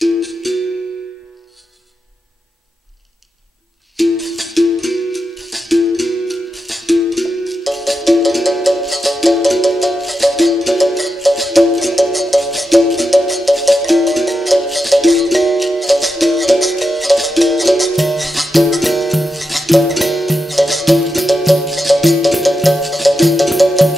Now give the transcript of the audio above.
Música